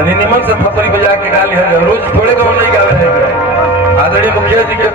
نمن سے فصوری بجا کے گا لو جی تھوڑے دور نہیں گا آدر مخیا جی کے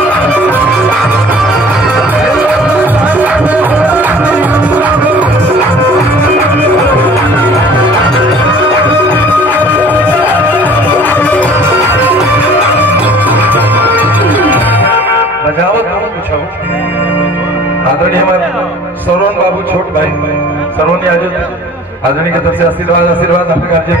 اپنی حاجت آزمانی کی طرف سے آشیرواد آشیرواد آپ کا حاجت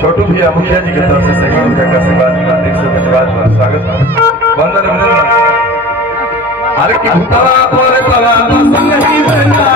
چھوٹو بھیا مکھیا جی کے طرف سے سہیون کا آشیرواد مندر سے آشیرواد کا سواگت وندن وندن ہر کی بھتوا بولے بابا سنگ ہی بنا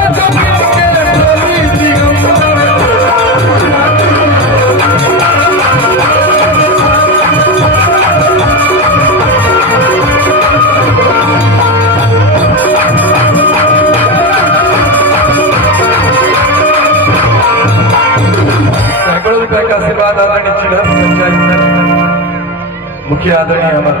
مکی آدمی ہمارا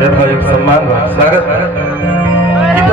یہ سنمان ساگر جن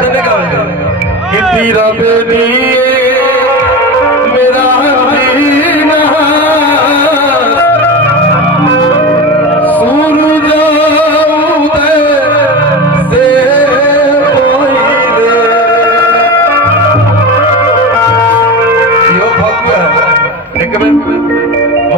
سنگھی رابطہ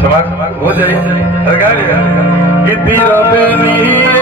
سماج ہو جائے۔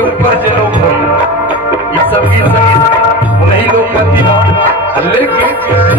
اوپر جو لوگ یہ سب یہ سب نہیں لوگ پتی ہوں لیکن